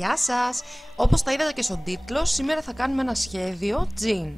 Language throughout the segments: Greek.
Γεια σας! Όπως τα είδατε και στον τίτλο, σήμερα θα κάνουμε ένα σχέδιο jean.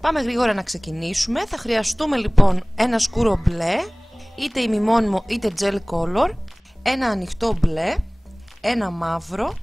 Πάμε γρήγορα να ξεκινήσουμε. Θα χρειαστούμε λοιπόν ένα σκούρο μπλε, είτε ημιμόνιμο είτε gel color, ένα ανοιχτό μπλε, ένα μαύρο,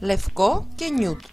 λευκό και nude.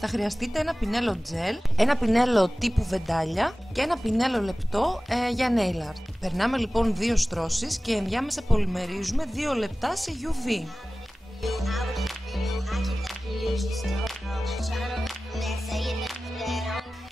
Θα χρειαστείτε ένα πινέλο τζελ, ένα πινέλο τύπου βεντάλια και ένα πινέλο λεπτό ε, για nail art. Περνάμε λοιπόν δύο στρώσεις και ενδιάμεσα πολυμερίζουμε 2 λεπτά σε UV.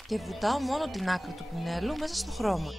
Και βουτάω μόνο την άκρη του πινέλου μέσα στο χρώμα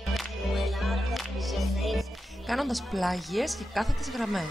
κάνοντας πλάγιες και κάθετες γραμμές.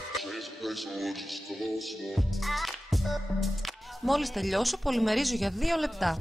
Μόλις τελειώσω πολυμερίζω για 2 λεπτά.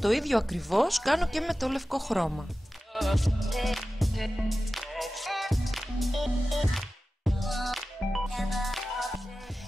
Το ίδιο ακριβώς κάνω και με το λευκό χρώμα.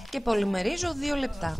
Και πολυμερίζω 2 λεπτά.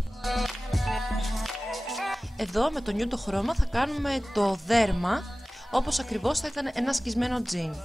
Εδώ με το νιούτο χρώμα θα κάνουμε το δέρμα όπως ακριβώς θα ήταν ένα σκισμένο τζιν.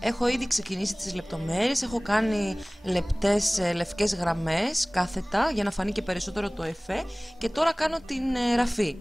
Έχω ήδη ξεκινήσει τις λεπτομέρειες, έχω κάνει λεπτές ε, λευκές γραμμές κάθετα για να φανεί και περισσότερο το εφέ και τώρα κάνω την ε, ραφή.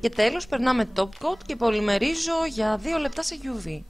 Και τέλος περνάμε top coat και πολυμερίζω για 2 λεπτά σε UV.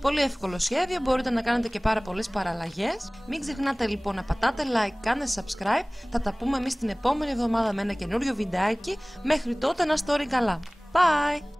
Πολύ εύκολο σχέδιο, μπορείτε να κάνετε και πάρα πολλές παραλλαγές. Μην ξεχνάτε λοιπόν να πατάτε like, κάντε subscribe. Θα τα πούμε εμείς την επόμενη εβδομάδα με ένα καινούριο βιντεάκι. Μέχρι τότε να story καλά. Bye!